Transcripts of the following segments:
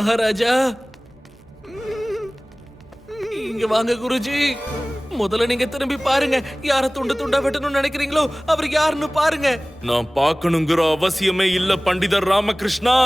மகாராஜா. இங்க வாங்க குருஜி. முதல்ல நீங்க திரும்பி பாருங்க. யார துண்டு துண்டா வெட்டணும்னு நினைக்கிறீங்களோ அவர் யாருன்னு பாருங்க. நான் பார்க்கணுங்கிற அவசியமே இல்ல பண்டிதர் ராமகிருஷ்ணா.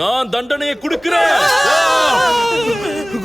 நான் தண்டனையை கொடுக்கிறேன்.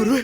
குருவே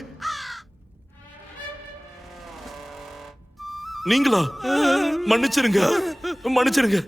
நீங்களா? மன்னிச்சிருங்க மன்னிச்சிருங்க.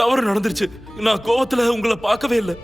தவறு நடந்துருச்சு. நான் கோவத்துல உங்களை பார்க்கவே இல்லை.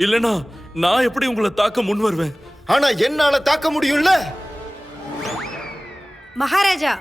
இல்லனா நான் எப்படி உங்களை தாக்க முன் வருவேன்? ஆனா என்னால தாக்க முடியும்ல? மகாராஜா.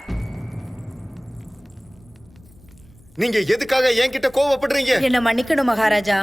நீங்க எதுக்காக என்கிட்ட கோவப்படுறீங்க? என்ன மன்னிக்கணும் மகாராஜா.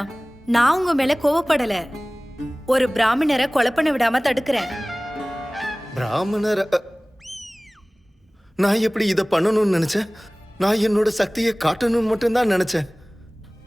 நான் உங்க மேல கோவப்படல. ஒரு பிராமணரை கொலை பண்ண விடாம தடுக்கிறேன். பிராமணர் அ, நான் எப்படி இத பண்ணணும்னு நினைச்சேன்? நான் என்னோட சக்தியை காட்டணும்னு மட்டும்தான் நினைச்சேன்.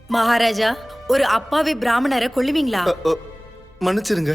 மகாராஜா ஒரு அப்பாவி பிராமணரை கொல்லுவீங்களா? அ, அ, மன்னிச்சிருங்க.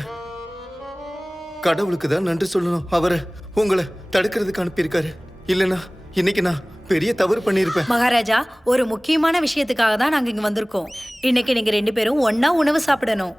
கடவுளுக்கு தான் நன்றி சொல்லணும். அவரை உங்களை தடுக்கிறதுக்கு அனுப்பியிருக்காரு. இல்லைன்னா இன்னைக்கு நான் பெரிய தவறு பண்ணியிருப்பேன். மகாராஜா ஒரு முக்கியமான விஷயத்துக்காக தான் நாங்க இங்க வந்திருக்கோம். இன்னைக்கு நீங்க ரெண்டு பேரும் ஒண்ணா உணவு சாப்பிடணும்.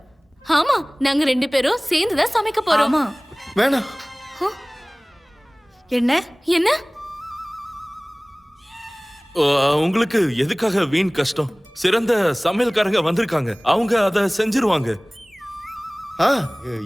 ஆமா நாங்க ரெண்டு பேரும் சேர்ந்து தான் சமைக்க போறோம். ஆமா. வேணாம். என்ன? என்ன? அஹ், உங்களுக்கு எதுக்காக வீண் கஷ்டம்? சிறந்த சமையல்காரங்க வந்திருக்காங்க. அவங்க அதை செஞ்சிருவாங்க. ஆ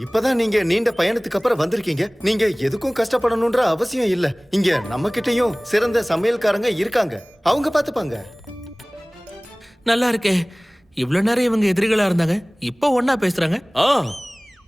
இப்பதான் நீங்க நீண்ட பயணத்துக்கு அப்புறம் வந்திருக்கீங்க. நீங்க எதுக்கும் கஷ்டப்படணும்ன்ற அவசியம் இல்ல. இங்க நம்ம கிட்டயும் சிறந்த சமையல்காரங்க இருக்காங்க. அவங்க பாத்துப்பாங்க நல்லா இருக்கே. இவ்வளவு நேரம் இவங்க எதிரிகளா இருந்தாங்க. இப்போ ஒண்ணா பேசுறாங்க. ஆ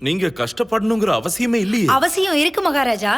நீங்க கஷ்டப்படணுங்கிற அவசியமே இல்லையே. அவசியம் இருக்கு மகாராஜா.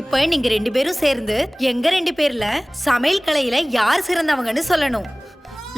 இப்ப நீங்க ரெண்டு பேரும் சேர்ந்து எங்க ரெண்டு பேர்ல சமையல் கலையில யார் சிறந்தவங்கன்னு சொல்லணும்.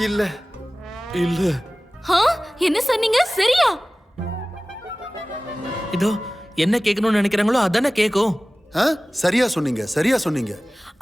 இல்ல இல்ல. ஆ, என்ன சொன்னீங்க? சரியா? இதோ என்ன கேட்கணும்னு நினைக்கிறாங்களோ அதானே கேட்கும். ஆ சரியா சொன்னீங்க சரியா சொன்னீங்க.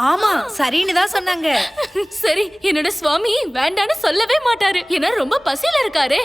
ஆமா. சரின்னு தான் சொன்னாங்க. சரி என்னோட சுவாமி வேண்டான்னு சொல்லவே மாட்டாரு. ஏன்னா ரொம்ப பசியில இருக்காரே.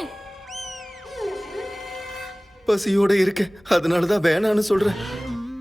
பசியோட இருக்கேன் அதனாலதான் வேணான்னு சொல்றேன்.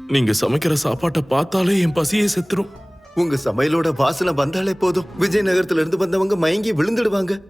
நீங்க சமைக்கிற சாப்பாட்டை பார்த்தாலே என் பசியே செத்துரும். உங்க சமையலோட வாசனை வந்தாலே போதும். விஜயநகரத்துல இருந்து வந்தவங்க மயங்கி விழுந்துடுவாங்க.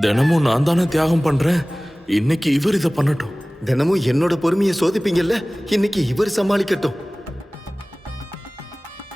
தினமும் நான் தானே தியாகம் பண்றேன். இன்னைக்கு இவர் இதை பண்ணட்டும். தினமும் என்னோட பொறுமையை சோதிப்பீங்கல்ல? இன்னைக்கு இவர் சமாளிக்கட்டும்.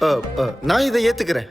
அ, அ, நான் இதை ஏத்துக்கிறேன்.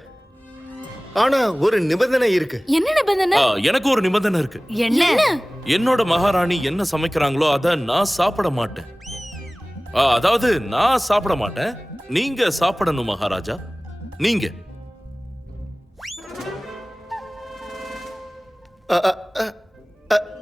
ஆனா ஒரு நிபந்தனை இருக்கு. என்ன நிபந்தனை? ஆ, எனக்கு ஒரு நிபந்தனை இருக்கு. என்ன? என்னோட மகாராணி என்ன சமைக்கிறாங்களோ அத நான் சாப்பிட மாட்டேன். ஆ, அதாவது நான் சாப்பிட மாட்டேன். நீங்க சாப்பிடணும் மகாராஜா. நீங்க.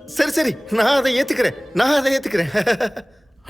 சரி சரி. நான் அதை ஏத்துக்கிறேன். நான் அதை ஏத்துக்கிறேன்.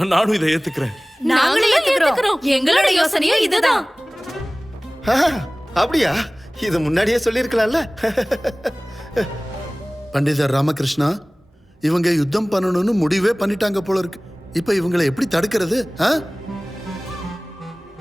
நானும் இதை ஏத்துக்கிறேன். நாங்களும் ஏத்துக்கிறோம். எங்களோட யோசனையும் இதுதான். ஆ, அப்படியா? இது முன்னாடியே சொல்லியிருக்கலாம்ல. பண்டிதர் ராமகிருஷ்ணா இவங்க யுத்தம் பண்ணணும்னு முடிவே பண்ணிட்டாங்க போல இருக்கு. இப்ப இவங்களை எப்படி தடுக்கிறது ஆ?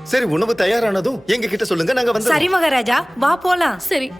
சரி உணவு தயாரானதும் எங்க கிட்ட சொல்லுங்க. நாங்க வந்து சரி மகாராஜா. வா போலாம். சரி.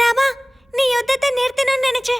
ராமா நீ யுத்தத்தை நிறுத்தணும்னு நினைச்ச.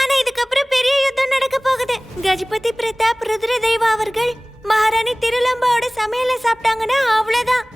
ஆனா இதுக்கப்புறம் பெரிய யுத்தம் நடக்க போகுது. கஜபதி பிரதாப் ருத்ர அவர்கள் மகாராணி திருலம்பாவோட சமையல சாப்பிட்டாங்கன்னா அவ்வளவுதான்.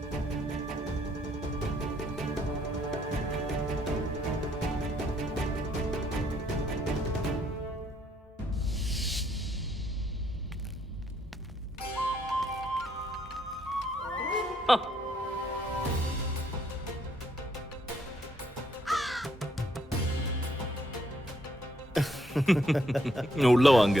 உள்ள வாங்க.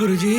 குருஜி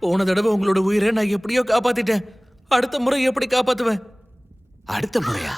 போன தடவை உங்களோட உயிரை நான் எப்படியோ காப்பாத்திட்டேன். அடுத்த முறை எப்படி காப்பாத்துவேன்? அடுத்த முறையா?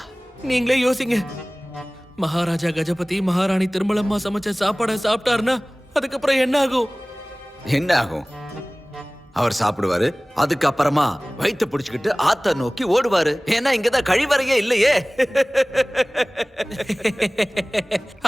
நீங்களே யோசிங்க. மகாராஜா கஜபதி மகாராணி திருமலம்மா சமைச்ச சாப்பாடை சாப்பிட்டாருன்னா அதுக்கப்புறம் என்ன ஆகும் என்ன ஆகும் அவர் சாப்பிடுவாரு. அதுக்கப்புறமா வயித்தை பிடிச்சுக்கிட்டு ஆத்த நோக்கி ஓடுவாரு. ஏன்னா இங்கதான் கழிவறையே இல்லையே.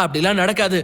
அப்படிலாம் நடக்காது.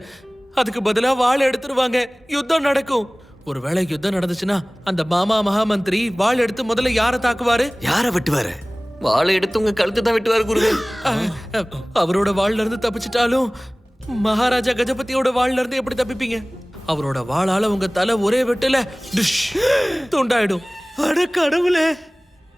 அதுக்கு பதிலா வாள் எடுத்துருவாங்க. யுத்தம் நடக்கும். ஒருவேளை யுத்தம் நடந்துச்சுன்னா அந்த மாமா மகாமந்திரி வாள் எடுத்து முதல்ல யாரை தாக்குவாரு? யார வெட்டுவாரு? வாழை எடுத்து உங்க கழுத்து தான் வெட்டுவாரு குருவே. அவரோட வாள்ல இருந்து தப்பிச்சிட்டாலும் மகாராஜா கஜபதியோட வாள்ல இருந்து எப்படி தப்பிப்பீங்க? அவரோட வாளால உங்க தலை ஒரே வெட்டுல டிஷ் துண்டாயிடும். அட கடவுளே.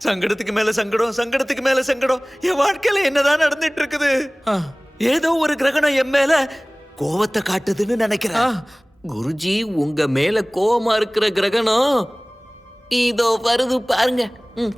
சங்கடத்துக்கு மேல சங்கடம் சங்கடத்துக்கு மேல சங்கடம். என் வாழ்க்கையில என்னதான் நடந்துட்டு இருக்குது ஆ, ஏதோ ஒரு கிரகணம் என் மேல கோவத்தை காட்டுதுன்னு நினைக்கிறேன். குருஜி உங்க மேல கோவமா இருக்கிற கிரகணம். இதோ வருது பாருங்க. ம்.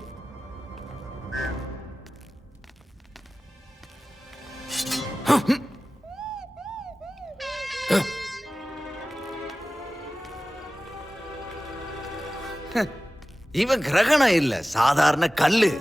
இவன் கிரகணம் இல்ல சாதாரண கல்லு.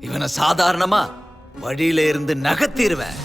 இவனை சாதாரணமா வழியில இருந்து நகர்த்திடுவேன்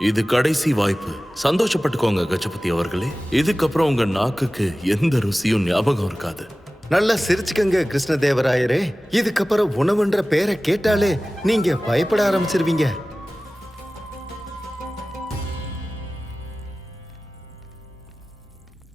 இது கடைசி வாய்ப்பு. சந்தோஷப்பட்டுக்கோங்க கஜபதி அவர்களே. இதுக்கப்புறம் உங்க நாக்குக்கு எந்த ருசியும் ஞாபகம் இருக்காது. நல்லா சிரிச்சுக்கங்க கிருஷ்ணதேவராயரே. இதுக்கப்புறம் உணவுன்ற பேரை கேட்டாலே நீங்க பயப்பட ஆரம்பிச்சிருவீங்க.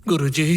குருஜி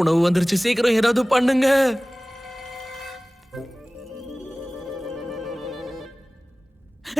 உணவு வந்துருச்சு சீக்கிரம் ஏதாவது பண்ணுங்க.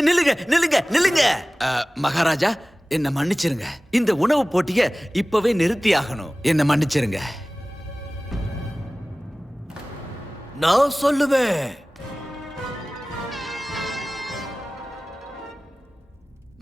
நில்லுங்க நில்லுங்க நில்லுங்க. மகாராஜா என்ன மன்னிச்சிருங்க. இந்த உணவு போட்டிய இப்பவே நிறுத்தி ஆகணும் என்ன மன்னிச்சிருங்க. நான் சொல்லுவேன்.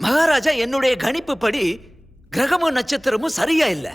மகாராஜா என்னுடைய கணிப்பு படி கிரகமும் நட்சத்திரமும் சரியா இல்ல.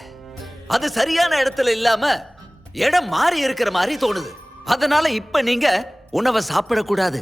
அது சரியான இடத்துல இல்லாம இடம் மாறி இருக்கிற மாதிரி தோணுது. அதனால இப்ப நீங்க உணவை சாப்பிடக்கூடாது.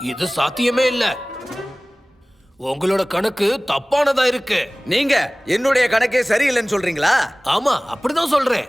இது சாத்தியமே இல்ல. உங்களோட கணக்கு தப்பானதா இருக்கு. நீங்க என்னுடைய கணக்கே சரியில்லைன்னு சொல்றீங்களா? ஆமா அப்படிதான் சொல்றேன்.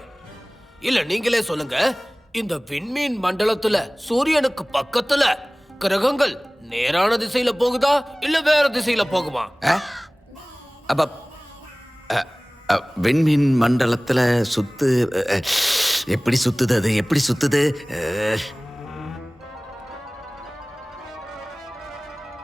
இல்ல நீங்களே சொல்லுங்க. இந்த விண்மீன் மண்டலத்துல சூரியனுக்கு பக்கத்துல கிரகங்கள் நேரான திசையில போகுதா இல்ல வேற திசையில போகுமா? அப்ப விண்மீன் மண்டலத்துல சுத்து எப்படி சுத்துது அது? எப்படி சுத்துது?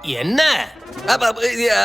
என்ன?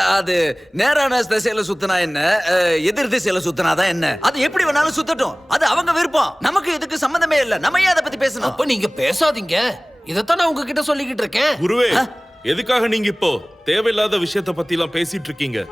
அது நேரான திசையில சுத்தினா என்ன? அஹ், எதிர் திசையில சுத்தினாதான் என்ன? அது எப்படி வேணாலும் சுத்தட்டும். அது அவங்க விருப்பம். நமக்கு இதுக்கு சம்பந்தமே இல்ல. நம்ம ஏன் அதை பத்தி பேசணும்? அப்ப நீங்க பேசாதீங்க. இதத்தான் நான் உங்ககிட்ட சொல்லிக்கிட்டு இருக்கேன். குருவே எதுக்காக நீங்க இப்போ தேவையில்லாத விஷயத்த பத்தி எல்லாம் பேசிட்டு இருக்கீங்க?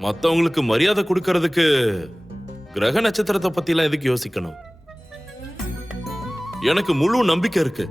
மத்தவங்களுக்கு மரியாதை கொடுக்கறதுக்கு கிரக நட்சத்திரத்தை பத்தி எல்லாம் எதுக்கு யோசிக்கணும்? எனக்கு முழு நம்பிக்கை இருக்கு.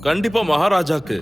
கண்டிப்பா மகாராஜாக்கு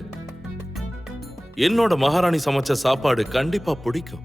என்னோட மகாராணி சமைச்ச சாப்பாடு கண்டிப்பா பிடிக்கும்.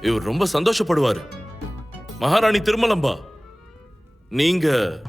இவர் ரொம்ப சந்தோஷப்படுவாரு. மகாராணி திருமலம்பா நீங்க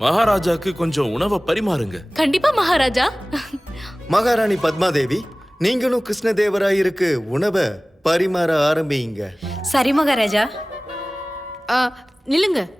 மகாராஜாக்கு கொஞ்சம் உணவை பரிமாறுங்க. கண்டிப்பா மகாராஜா. மகாராணி பத்மாதேவி நீங்களும் கிருஷ்ணதேவராயருக்கு உணவை பரிமாற ஆரம்பிங்க. சரி மகாராஜா. ஆ, நில்லுங்க.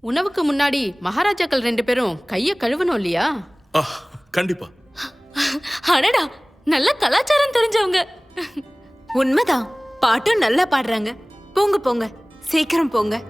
உணவுக்கு முன்னாடி மகாராஜாக்கள் ரெண்டு பேரும் கைய கழுவணும் இல்லையா? ஆ, கண்டிப்பா. அடடா நல்ல கலாச்சாரம் தெரிஞ்சவங்க. உண்மைதான். பாட்டும் நல்லா பாடுறாங்க. போங்க போங்க. சீக்கிரம் போங்க.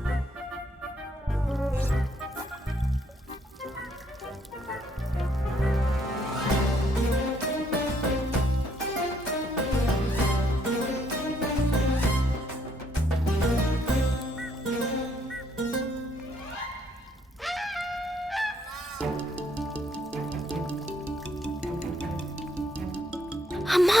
அம்மா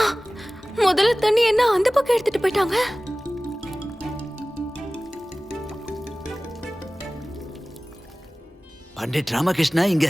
முதல்ல தண்ணி என்ன அந்த பக்கம் எடுத்துட்டு போயிட்டாங்க? பண்டிட் ராமகிருஷ்ணா இங்க.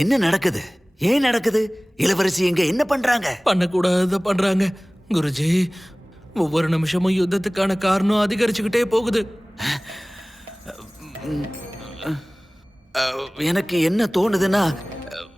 என்ன நடக்குது? ஏன் நடக்குது? இளவரசி இங்க என்ன பண்றாங்க? பண்ணக்கூடாத பண்றாங்க. குருஜி ஒவ்வொரு நிமிஷமும் யுத்தத்துக்கான காரணம் அதிகரிச்சுக்கிட்டே போகுது. எனக்கு என்ன தோணுதுன்னா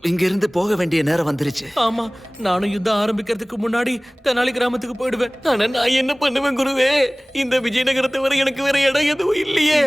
இங்க இருந்து போக வேண்டிய நேரம் வந்துருச்சு. ஆமா நானும் யுத்தம் ஆரம்பிக்கிறதுக்கு முன்னாடி தெனாலி கிராமத்துக்கு போயிடுவேன். ஆனா நான் என்ன பண்ணுவேன் குருவே? இந்த விஜயநகரத்தை வரை எனக்கு வேற இடம் எதுவும் இல்லையே.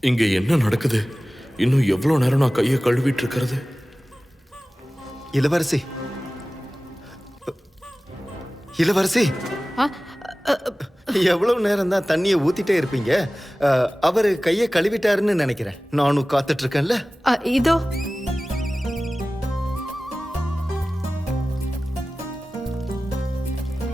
இங்க என்ன நடக்குது? இன்னும் எவ்வளவு நேரம் நான் கையை கழுவிட்டு இருக்கிறது? இளவரசி. இளவரசி. ஆ, எவ்வளவு நேரம் தான் தண்ணியை ஊத்திட்டே இருப்பீங்க? அவரு கையை கழுவிட்டாருன்னு நினைக்கிறேன். நானும் காத்துட்டு இருக்கேன்ல. ஆ, இதோ.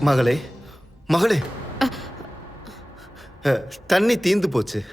மகளே மகளே. தண்ணி தீந்து போச்சு.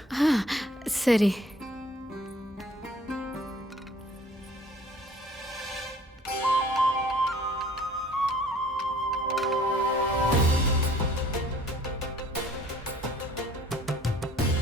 சரி.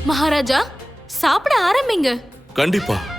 மகாராஜா சாப்பிட ஆரம்பிங்க. கண்டிப்பா.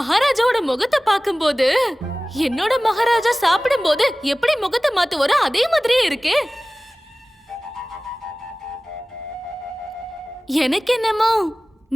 மகாராஜாவோட முகத்தை பார்க்கும்போது என்னோட மகாராஜா சாப்பிடும்போது எப்படி முகத்தை மாத்துவாரோ அதே மாதிரியே இருக்கே. எனக்கு என்னமோ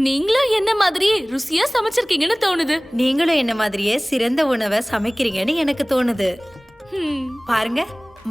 நீங்களும் என்ன மாதிரியே ருசியா சமைச்சிருக்கீங்கன்னு தோணுது. நீங்களும் என்ன மாதிரியே சிறந்த உணவை சமைக்கிறீங்கன்னு எனக்கு தோணுது. பாருங்க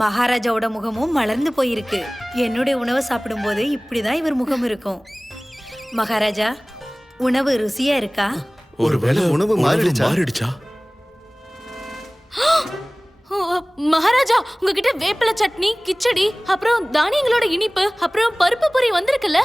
மகாராஜாவோட முகமும் மலர்ந்து போயிருக்கு. என்னுடைய உணவை சாப்பிடும்போது இப்படிதான் இவர் முகம் இருக்கும். மகாராஜா உணவு ருசியா இருக்கா? ஒருவேளை உணவு மாறிடுச்சா? மாறிடுச்சா? மகாராஜா உங்ககிட்ட வேப்பிலை சட்னி கிச்சடி அப்புறம் தானியங்களோட இனிப்பு அப்புறம் பருப்பு பொரி வந்திருக்குல்ல?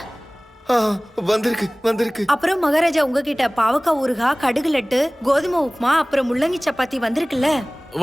வந்திருக்கு வந்திருக்கு. அப்புறம் மகாராஜா உங்ககிட்ட பாவக்காய் ஊறுகாய் கடுகு லட்டு கோதுமை உப்புமா அப்புறம் முள்ளங்கி சப்பாத்தி வந்திருக்குல்ல?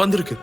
வந்திருக்கு.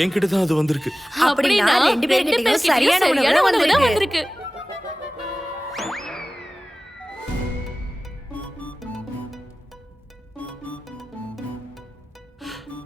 என்கிட்ட தான் அது வந்திருக்கு. அப்படின்னா ரெண்டு பேர்கிட்டயும் சரியான உணவு வந்திருக்கு.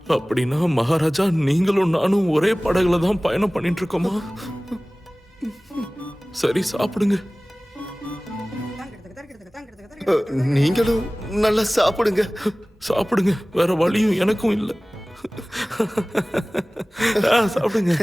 அப்படின்னா மகாராஜா நீங்களும் நானும் ஒரே படகுல தான் பயணம் பண்ணிட்டு இருக்கோமா சரி சாப்பிடுங்க. நீங்களும் நல்லா சாப்பிடுங்க. சாப்பிடுங்க வேற வழியும் எனக்கும் இல்ல. சாப்பிடுங்க.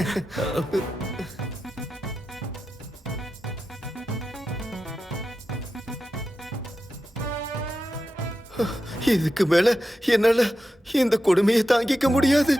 இதுக்கு மேல என்னால இந்த கொடுமையை தாங்கிக்க முடியாது.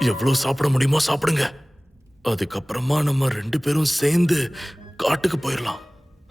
எவ்வளவு சாப்பிட முடியுமோ சாப்பிடுங்க. அதுக்கப்புறமா நம்ம ரெண்டு பேரும் சேர்ந்து காட்டுக்கு போயிடலாம்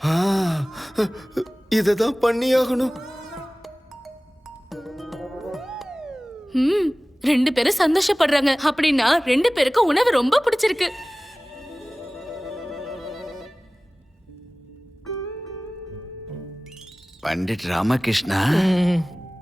ஆ, இததான் பண்ணியாகணும். ம் ரெண்டு பேரும் சந்தோஷப்படுறாங்க. அப்படின்னா ரெண்டு பேருக்கும் உணவு ரொம்ப பிடிச்சிருக்கு. பண்டிட் ராமகிருஷ்ணா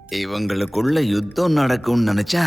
இவங்களுக்குள்ள யுத்தம் நடக்கும்னு நினைச்சா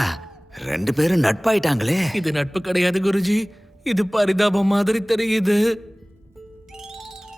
ரெண்டு பேரும் நட்பாயிட்டாங்களே. இது நட்பு கிடையாது குருஜி. இது பரிதாபம் மாதிரி தெரியுது.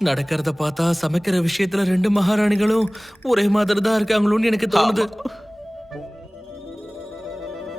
நடக்கிறத பார்த்தா சமைக்கிற விஷயத்துல ரெண்டு மகாராணிகளும் ஒரே மாதிரி தான் இருக்காங்களோன்னு எனக்கு தோணுது.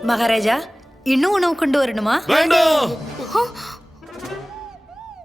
மகாராஜா இன்னும் உணவு கொண்டு வரணுமா? வேண்டாம்!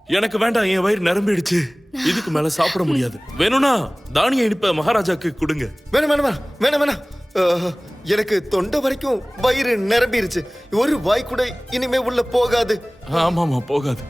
எனக்கு வேண்டாம் என் வயிறு நிரம்பிடுச்சு. இதுக்கு மேல சாப்பிட முடியாது. வேணும்னா தானிய இனிப்ப மகாராஜாக்கு கொடுங்க. வேணாம் வேணாம் வேணாம், வேணாம் வேணாம். அஹ், எனக்கு தொண்டை வரைக்கும் வயிறு நிரம்பிருச்சு. ஒரு வாய் கூட இனிமே உள்ள போகாது. ஆமாமா போகாது.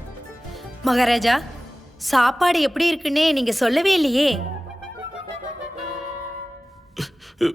மகாராஜா சாப்பாடு எப்படி இருக்குன்னே நீங்க சொல்லவே இல்லையே.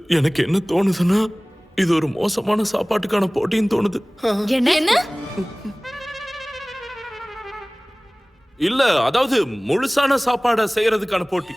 எனக்கு என்ன தோணுதுன்னா இது ஒரு மோசமான சாப்பாட்டுக்கான போட்டின்னு தோணுது. என்ன? என்ன? இல்ல அதாவது முழுசான சாப்பாடை செய்யறதுக்கான போட்டி.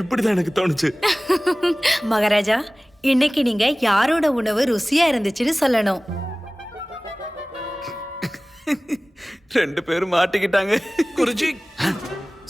இப்படிதான் எனக்கு தோணுச்சு. மகாராஜா இன்னைக்கு நீங்க யாரோட உணவு ருசியா இருந்துச்சுன்னு சொல்லணும். ரெண்டு பேரும் மாட்டிக்கிட்டாங்க. குருஜி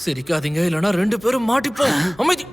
சிரிக்காதீங்க இல்லைன்னா ரெண்டு பேரும் மாட்டிப்போம். அமைதி.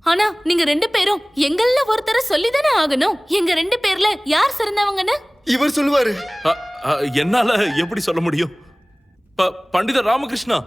ஆனா நீங்க ரெண்டு பேரும் எங்கள்ல ஒருத்தர சொல்லிதானே ஆகணும்? எங்க ரெண்டு பேர்ல யார் சிறந்தவங்கன்னு? இவர் சொல்லுவாரு. அ- அ- என்னால எப்படி சொல்ல முடியும்? ப- பண்டிதர் ராமகிருஷ்ணா.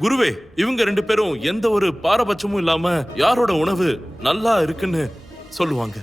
குருவே இவங்க ரெண்டு பேரும் எந்த ஒரு பாரபட்சமும் இல்லாம யாரோட உணவு நல்லா இருக்குன்னு சொல்லுவாங்க.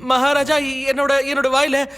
மகாராஜா என்னோட என்னோட வாயில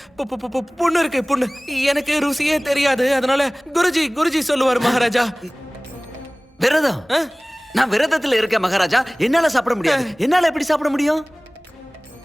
புண்ணு இருக்கு புண்ணு. எனக்கு ருசியே தெரியாது அதனால குருஜி குருஜி சொல்லுவார் மகாராஜா. விரதம்? நான் விரதத்துல இருக்கேன் மகாராஜா. என்னால சாப்பிட முடியாது. என்னால எப்படி சாப்பிட முடியும்?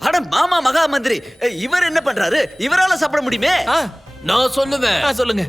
அட மாமா மகா மந்திரி இவர் என்ன பண்றாரு? இவரால சாப்பிட முடியுமே? ஆ, நான் சொல்லுவேன். சொல்லுங்க.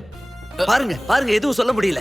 பாருங்க பாருங்க எதுவும் சொல்ல முடியல.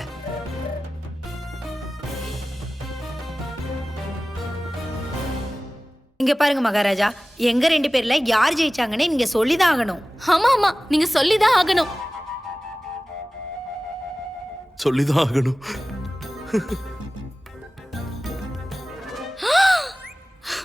இங்க பாருங்க மகாராஜா எங்க ரெண்டு பேர்ல யார் ஜெயிச்சாங்கன்னு நீங்க சொல்லிதான் ஆகணும். ஆமா ஆமா நீங்க சொல்லிதான் ஆகணும். சொல்லிதான் ஆகணும்.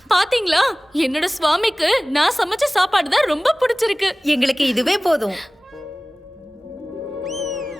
பாத்தீங்களா? என்னோட சுவாமிக்கு நான் சமைச்ச சாப்பாடு தான் ரொம்ப பிடிச்சிருக்கு. எங்களுக்கு இதுவே போதும்.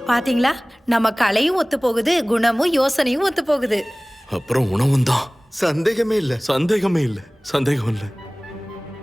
பாத்தீங்களா? நம்ம கலையும் ஒத்து போகுது குணமும் யோசனையும் ஒத்து போகுது. அப்புறம் உணவும் தான் சந்தேகமே இல்ல. சந்தேகமே இல்லை. சந்தேகம் இல்லை.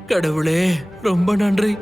கடவுளே ரொம்ப நன்றி.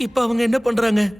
இப்ப அவங்க என்ன பண்றாங்க?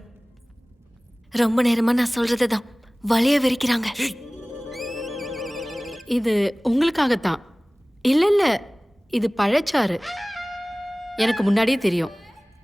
ரொம்ப நேரமா நான் சொல்றதுதான். வளைய விரிக்கிறாங்க. இது உங்களுக்காகத்தான். இல்ல இல்ல இது பழச்சாறு. எனக்கு முன்னாடியே தெரியும்.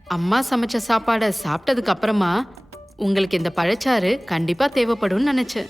அம்மா சமைச்ச சாப்பாடை சாப்பிட்டதுக்கு அப்புறமா உங்களுக்கு இந்த பழச்சாறு கண்டிப்பா தேவைப்படும்னு நினைச்சேன்.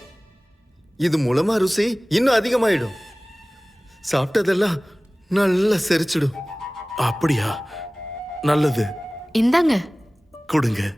இது மூலமா ருசி இன்னும் அதிகமாயிடும். சாப்பிட்டதெல்லாம் நல்லா செரிச்சிடும். அப்படியா? நல்லது. இந்தாங்க. கொடுங்க.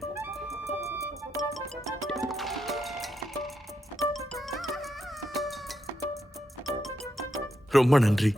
ரொம்ப நன்றி.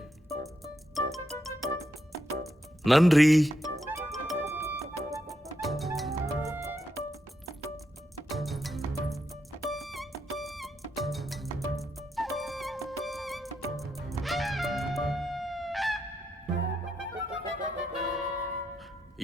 நன்றி.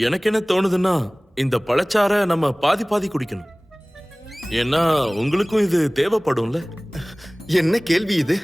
எனக்கு என்ன தோணுதுன்னா இந்த பழச்சாறை நம்ம பாதி பாதி குடிக்கணும். ஏன்னா உங்களுக்கும் இது தேவைப்படும்ல? என்ன கேள்வி இது?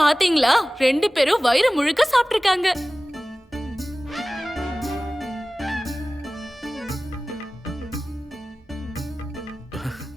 பாத்தீங்களா? ரெண்டு பேரும் வயிறு முழுக்க சாப்பிட்டிருக்காங்க.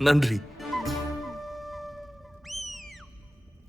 நன்றி.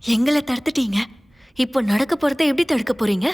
எங்களை தடுத்துட்டீங்க. இப்போ நடக்க போறதை எப்படி தடுக்க போறீங்க?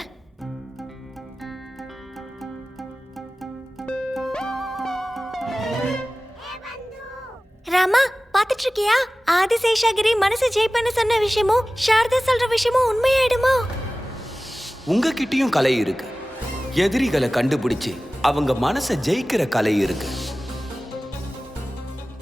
ராமா பாத்துட்டு இருக்கியா ஆதிசேஷாகிரி மனசை ஜெயிப்பன்னு சொன்ன விஷயமும் சாரதா சொல்ற விஷயமும் உண்மையாயிடுமோ? உங்ககிட்டயும் கலை இருக்கு. எதிரிகளை கண்டுபிடிச்சு அவங்க மனசை ஜெயிக்கிற கலை இருக்கு.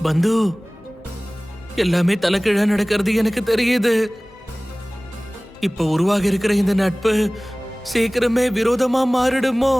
பந்து எல்லாமே தலைகீழா நடக்கிறது எனக்கு தெரியுது. இப்ப உருவாகி இருக்கிற இந்த நட்பு சீக்கிரமே விரோதமா மாறிடுமோ?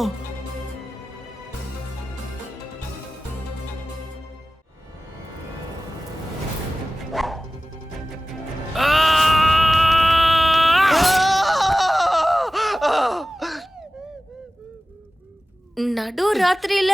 நடு ராத்திரியில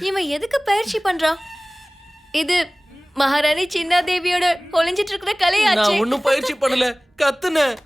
இவன் எதுக்கு பயிற்சி பண்றான்? இது மகாராணி சின்னாதேவியோட ஒளிஞ்சிட்டு இருக்கிற கலையாச்சு. நான் ஒன்னும் பயிற்சி பண்ணல. கத்துனேன்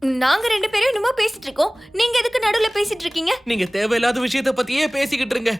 நாங்க ரெண்டு பேரும் என்னமோ பேசிட்டு இருக்கோம். நீங்க எதுக்கு நடுவுல பேசிட்டு இருக்கீங்க? நீங்க தேவையில்லாத விஷயத்த பத்தியே பேசிக்கிட்டு இருங்க.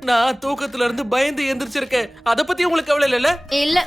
நான் தூக்கத்துல இருந்து பயந்து எந்திரிச்சிருக்கேன். அத பத்தி உங்களுக்கு கவலை இல்லைல்ல? இல்ல.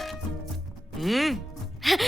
ம்.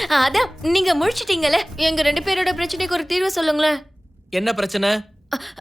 அதான் நீங்க முழிச்சிட்டீங்கல்ல. எங்க ரெண்டு பேரோட பிரச்சனைக்கு ஒரு தீர்வு சொல்லுங்களேன். என்ன பிரச்சனை? அ-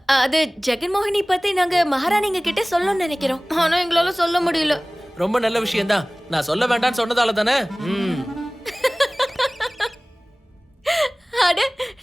அது ஜெகன்மோகினி பத்தி நாங்க மகாராணிங்க கிட்ட சொல்லணும்னு நினைக்கிறோம். ஆனா எங்களால சொல்ல முடியல. ரொம்ப நல்ல விஷயம்தான். நான் சொல்ல வேண்டாம்னு சொன்னதால தானே? அட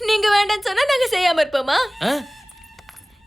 நீங்க வேண்டாம்னு சொன்னா நாங்க செய்யாம இருப்போமா?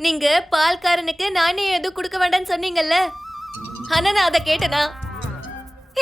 நீங்க பால்காரனுக்கு நாணயம் எதுவும் கொடுக்க வேண்டாம்னு சொன்னீங்கல்ல? ஆனா நான் அதை கேட்டனா?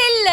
இல்ல.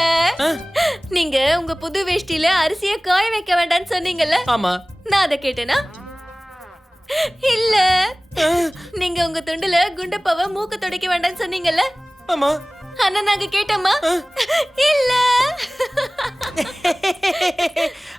நீங்க உங்க புது வேஷ்டியில அரிசிய காய வைக்க வேண்டாம்னு சொன்னீங்கல்ல? ஆமா. நான் அதை கேட்டேனா? இல்ல. நீங்க உங்க துண்டுல குண்டப்பாவ மூக்க துடைக்க வேண்டாம்னு சொன்னீங்கல்ல? ஆமா. ஆனா நாங்க கேட்டோமா? இல்ல.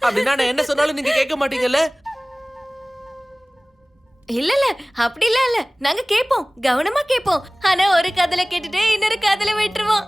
அப்படின்னா நான் என்ன சொன்னாலும் நீங்க கேட்க மாட்டீங்கல்ல? இல்ல இல்ல அப்படி இல்ல. இல்ல நாங்க கேப்போம் கவனமா கேப்போம் ஆனா ஒரு கதல கேட்டுட்டு இன்னொரு கதல விட்டுருவோம்.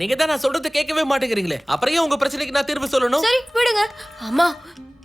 நீங்க தான் நான் சொல்றது கேட்கவே மாட்டேங்கிறீங்களே. அப்புறம் உங்க பிரச்சனைக்கு நான் தீர்வு சொல்லணும்? சரி விடுங்க. அம்மா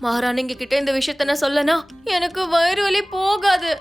மகாராணிங்க கிட்ட இந்த விஷயத்த நான் சொல்லனா எனக்கு வயிறு வலி போகாது.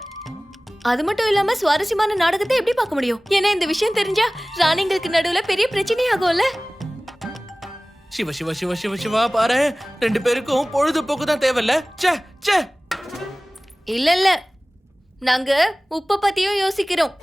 அது மட்டும் இல்லாம சுவாரஸ்யமான நாடகத்தை எப்படி பார்க்க முடியும்? ஏன்னா இந்த விஷயம் தெரிஞ்சா ராணிங்களுக்கு நடுவுல பெரிய பிரச்சனை ஆகும்ல சிவ சிவ சிவ சிவ சிவா பாரு. ரெண்டு பேருக்கும் பொழுதுபோக்கு தான் தேவையில்ல ச்சே ச்சே. இல்ல இல்ல நாங்க உப்ப பத்தியும் யோசிக்கிறோம்.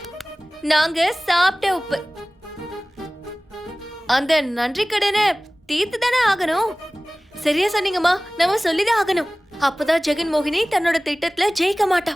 நாங்க சாப்பிட்ட உப்பு. அந்த நன்றி கடனை தீர்த்து தானே ஆகணும்? சரியா சொன்னீங்கம்மா. நம்ம சொல்லிதான் ஆகணும். அப்பதான் ஜெகன் மோகினி தன்னோட திட்டத்துல ஜெயிக்க மாட்டா.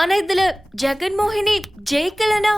ஆனா இதுல ஜெகன் மோகினி ஜெயிக்கலனா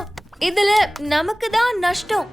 இதுல நமக்கு தான் நஷ்டம்.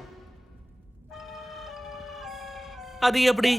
அது எப்படி?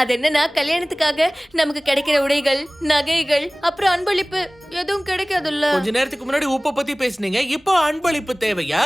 அது என்னன்னா கல்யாணத்துக்காக நமக்கு கிடைக்கிற உடைகள் நகைகள் அப்புறம் அன்பளிப்பு. எதுவும் கிடைக்காதுல்ல. கொஞ்ச நேரத்துக்கு முன்னாடி உப்பை பத்தி பேசுனீங்க. இப்போ அன்பளிப்பு தேவையா?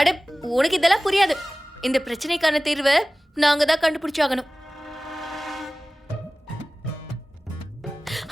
அட உனக்கு இதெல்லாம் புரியாது. இந்த பிரச்சனைக்கான தீர்வை நாங்க தான் கண்டுபிடிச்சாகணும்.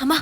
அம்மா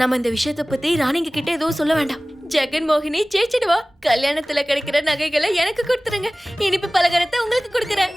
நம்ம இந்த விஷயத்தை பத்தி ராணிங்க கிட்ட எதுவும் சொல்ல வேண்டாம். ஜெகன் மோகினி ஜெயிச்சிடுவா கல்யாணத்துல கிடைக்கிற நகைகளை எனக்கு கொடுத்துருங்க. இனிப்பு பலகாரத்தை உங்களுக்கு கொடுக்குறேன்.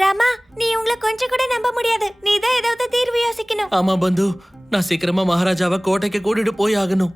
ராமா நீ உங்களை கொஞ்சம் கூட நம்ப முடியாது. நீ தான் ஏதாவது தீர்வு யோசிக்கணும். ஆமா பந்து. நான் சீக்கிரமா மகாராஜாவை கோட்டைக்கு கூட்டிட்டு போய் ஆகணும்.